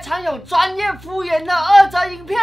常有专业敷衍的二则影片。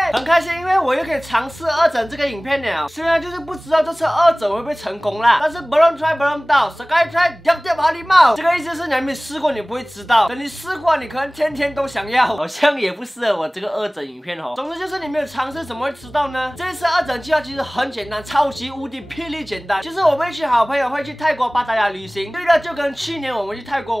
很开心，因为我又可以尝试二整这个影片了。虽然就是不知道这次二整会不会成功啦，但是不用 try 不用到，sky try 掉掉好礼貌。这个意思是你还没试过，你不会知道。等你试过，你可能天天都想要。好像也不适合我这个二整影片哦。总之就是你没有尝试，怎么会知道呢？这次二整计划其实很简单，超级无敌霹雳简单，就是我们一群好朋友会去泰国巴达雅旅行。对的，就跟去年我们去泰国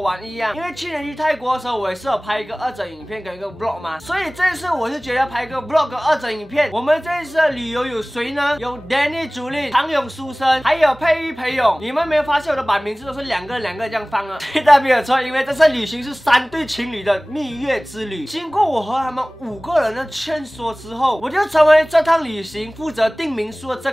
玩一样。因为去年去泰国的时候，我也是有拍一个二整影片跟一个 vlog 嘛，所以这一次我是觉得要拍一个 vlog 二整影片。我们这一次的旅游有谁呢？有 Danny 主力、唐勇、书生，还有佩玉、裴勇。你们没有发现我的把名字都是两个两个这样放啊？对的，没有错，因为这次旅行是三对情侣的蜜月之旅。经过我和他们五个人的劝说之后，我就成为这趟旅行负责订民宿的这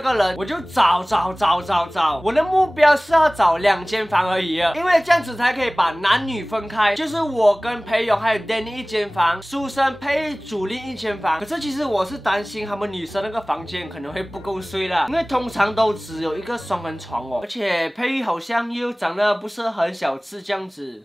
个人。我就找找找找找，我的目标是要找两间房而已啊，因为这样子才可以把男女分开，就是我跟裴勇还有 Danny 一间房，书生配主力一间房。可是其实我我是担心他们女生那个房间可能会不够睡了，因为通常都只有一个双人床哦，而且佩玉好像又长得不是很小只这样子。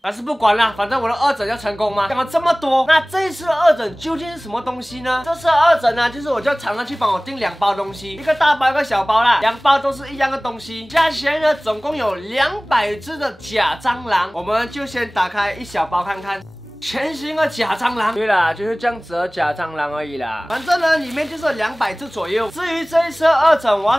但是不管了，反正我的二诊要成功吗？讲了这么多，那这一次的二诊究竟是什么东西呢？这次的二诊呢，就是我叫厂商去帮我订两包东西，一个大包一个小包啦，两包都是一样的东西，加起来呢总共有两百只的假蟑螂，我们就先打开一小包看看。全新的假蟑螂，对啦，就是这样子的假蟑螂而已啦。反正呢，里面就是两百只左右。至于这一次二整，我要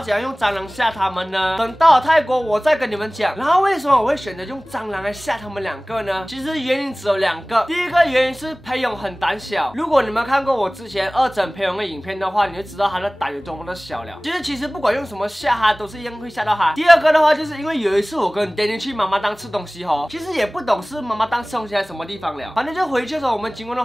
怎样用蟑螂吓他们呢？等到了泰国，我再跟你们讲。然后为什么我会选择用蟑螂来吓他们两个呢？其实原因只有两个。第一个原因是裴勇很胆小。如果你们看过我之前二整裴勇的影片的话，你就知道他的胆有多么的小了。其实其实不管用什么吓他，都是一样会吓到他。第二个的话，就是因为有一次我跟爹爹去妈妈当吃东西吼，其实也不懂是妈妈当吃东西在什么地方了，反正。就回去的时候，我们经过那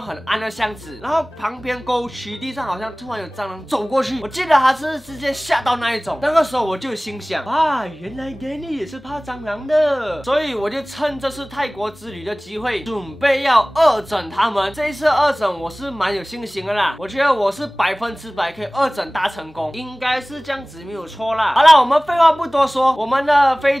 很暗的巷子，然后旁边沟渠地上好像突然有蟑螂走过去，我记得他是直接吓到那一种。那个时候我就心想啊，原来眼里也是怕蟑螂的，所以我就趁这次泰国之旅的机会，准备要二整他们。这一次二整我是蛮有信心的啦，我觉得我是百分之百可以二整大成功，应该是这样子没有错啦。好了，我们废话不多说，我们的飞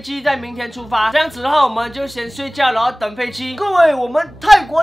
机在明天出发，这样子的话我们就先睡觉，然后等飞机。各位，我们泰国。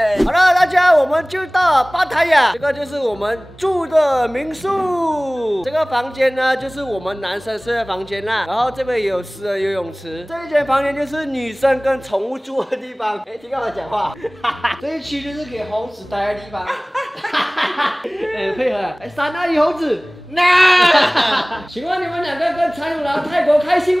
好了，大家，我们就到巴台呀。这个就是我们住的民宿。这个房间呢，就是我们男生睡的房间啦。然后这边也有私人游泳池。这一间房间就是女生跟宠物住的地方。哎，听到我讲话。这一区就是给猴子待的地方。哎，配合。哎，三二一，猴子。那，请问你们两个跟常勇来泰国开心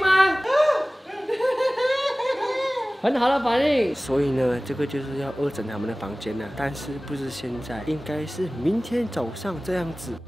吗？很好的反应，所以呢，这个就是要恶整他们的房间呢，但是不是现在，应该是明天早上这样子。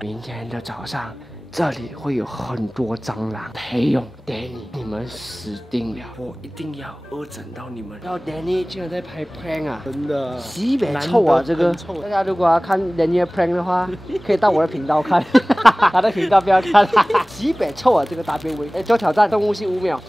明天的早上。这里会有很多蟑螂，裴勇、Danny，你们死定了！我一定要恶整到你们。然后 Danny 竟然在拍 prank 啊，真的，西北臭啊！这个，大家如果要看 Danny 的 prank 的话，可以到我的频道看，他的频道不要看。西北臭啊！这个大变威，哎，做挑战，动物性五秒。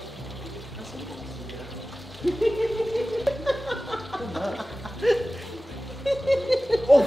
哦，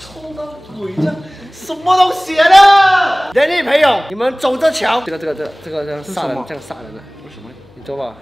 臭到鬼这样。什么东西啊？人力朋友，你们走着瞧。这个这个这个这个这样杀人，这样杀人的。为什么？你走吧。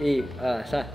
一二三。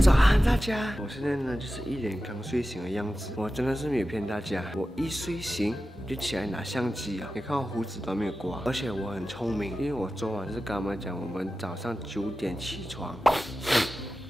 早安，大家。我现在呢，就是一脸刚睡醒的样子。我真的是没有骗大家。我一睡醒就起来拿相机啊。你看我胡子都没有刮，而且我很聪明，因为我昨晚是跟他们讲，我们早上九点起床。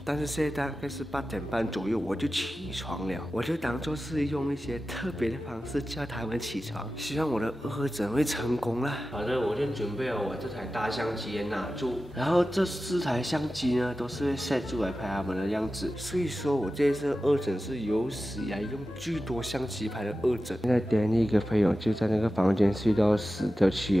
但是现在大概是八点半左右，我就起床了。我就当做是用一些特别的方式叫他们起床，希望我的二诊会成功啦。好的我就准备了我这台大相机也拿住，然后这四台相机呢都是 set 住来拍他们的样子。所以说我这次二诊是有史以来用最多相机拍的二诊。现在点一个朋友就在那个房间睡到死掉去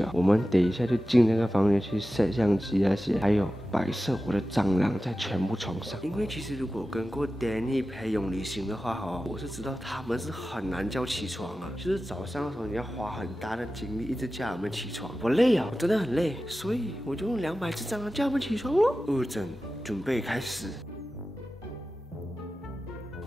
啊，我们等一下就进那个房间去摄相机那些，还有。白色我的蟑螂在全部床上因为其实如果跟过 Danny 陪泳旅行的话，哈，我是知道他们是很难叫起床啊，就是早上的时候你要花很大的精力一直叫他们起床，我累啊，我真的很累，所以我就用两百只蟑螂叫他们起床喽。二诊准备开始。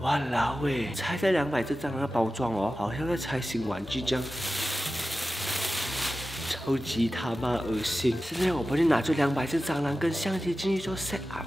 哇啦喂，拆开两百只蟑螂的包装哦，好像在拆新玩具这样。超级他妈恶心！现在我们就拿出两百只蟑螂跟相机进去做 set up。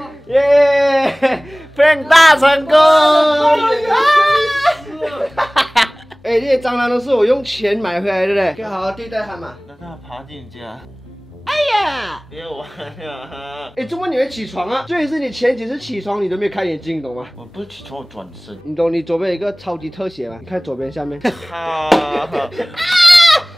耶！变大成功！哈 哈哎，这些蟑螂都是我用钱买回来的嘞，可以好好对待它嘛。让它爬进家。哎呀！别玩呀！哎，周末你会起床啊？这也是你前几次起床你都没有开眼睛，懂吗？我不是起床，我转身。你懂？你左边有一个超级特写吗？你看左边下面。啊！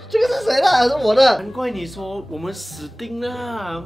这个是谁的？是我的。难怪你说我们死定了。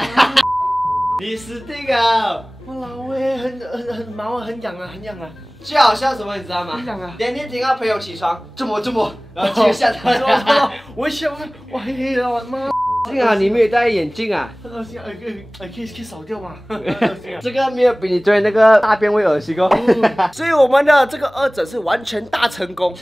你死定啊！我老喂，很很很毛啊，很痒啊，很痒啊，就好笑什么，你知道吗？很痒啊！天天听到朋友起床，这么这么，然后接下来，我一想，我黑黑的，我妈！幸好你没有戴眼镜啊！很恶心，哎可以哎可以可以扫掉吗？这个没有比你昨天那个大便味恶心哦。所以我们的这个二者是完全大成功。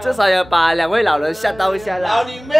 至少要把两位老人吓到一下啦。老你妹！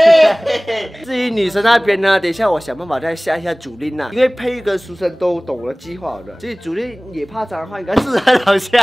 至于女生那边呢，等一下我想办法再吓一下主令呐。因为佩玉跟书生都懂我的计划的，所以主令也怕脏的话，应该是很好笑。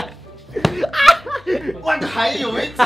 哇，还有一次，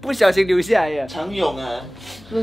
不小心留下来呀。常勇啊，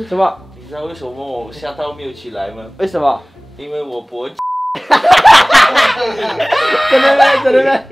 什么？你知道为什么我吓到没有起来吗？为什么？因为我脖。真的吗？真的吗？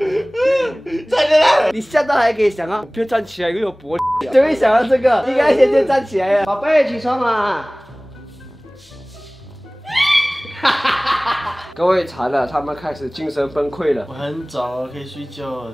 真的吗？你吓到还可以想啊，不要站起来，因为有脖。就会想到这个，应该先先站起来了。宝贝，起床啊！各位惨了，他们开始精神崩溃了。我很早了，可以睡觉了。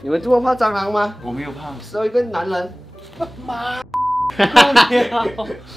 你们这么怕蟑螂吗？我没有怕。身为一个男人，妈！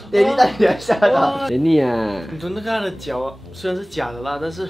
连你带你来吓到，连你啊！你说那个他的脚虽然是假的啦，但是，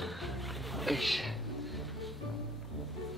哎呀，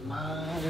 妈的！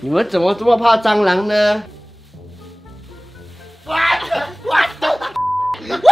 你们怎么这么怕蟑螂呢？哇！哇！哇！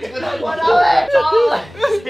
这个太夸张了，超恶心！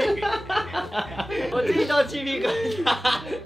我自己都鸡皮疙瘩。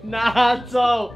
拿走！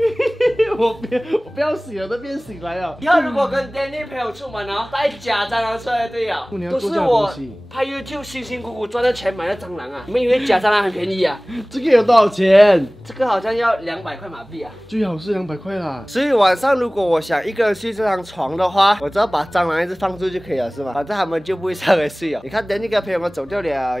我不要，我不要醒了，都变醒来了。以后如果跟 Danny 朋友出门哦，带假蟑螂出来对了你，要都是我拍 YouTube 辛辛苦苦赚的钱买的蟑螂啊！你们以为假蟑螂很便宜啊？这个有多少钱？这个好像要两百块马币啊！最好是两百块啦。所以晚上如果我想一个人睡这张床的话，我只要把蟑螂一直放住就可以了，是吗？反正他们就不会上来睡啊。你看，Danny 跟朋友们走掉了，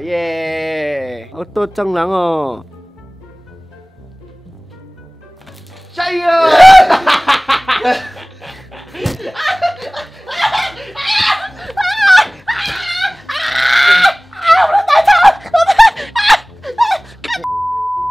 耶！好多蟑螂哦！加油！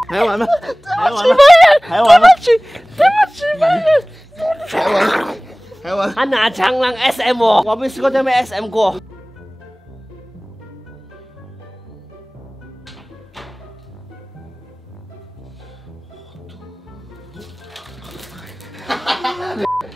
还要玩吗？还要玩吗？还玩吗？对不起，对不起，还要玩？还要玩？他拿蟑螂 SM，我没试过这么 SM 过。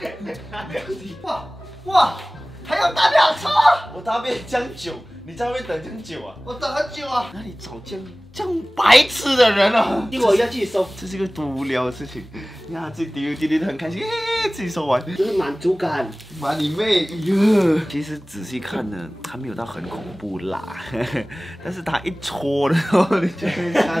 哇哇，还有大吊车！我大便这样久，你在外面等这样久啊？我等很久啊！哪里找这样这样白痴的人啊？一会儿要自己收，这是一个多无聊的事情。你看自己丢丢丢的很开心，嘿，自己收完。就是满足感。妈你妹！哟，其实仔细看呢，他没有到很恐怖啦，但是他一戳的时候，你就被吓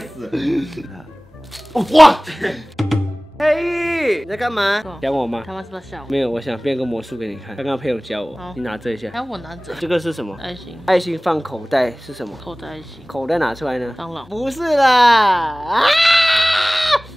死了。哦哇！嘿，你在干嘛想？我吗？他妈是不是笑我？没有，我想变个魔术给你看。刚刚朋友教我，你拿这一下。我拿着这个是什么？爱心，爱心放口袋是什么？口袋爱心，口袋拿出来呢？蟑螂。不是啦！啊！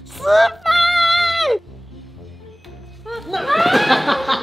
失败！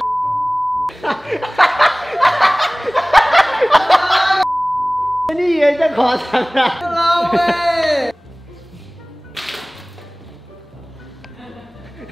你也在夸张啊！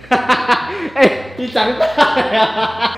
老魏，哎，你长大了。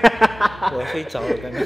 我睡着了，刚刚。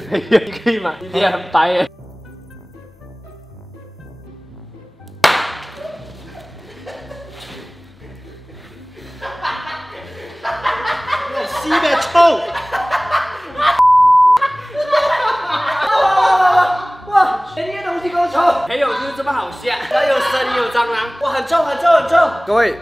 你可以吗？你脸很白耶。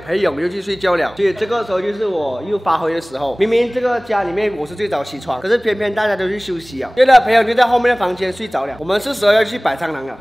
裴勇又去睡觉了，所以这个时候就是我又发挥的时候。明明这个家里面我是最早起床，可是偏偏大家都去休息啊。对了，裴勇就在后面的房间睡着了。我们是时候要去摆蟑螂了。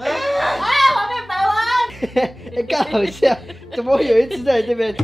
哎，旁边摆完。哎，更好笑，怎么会有一只在这边？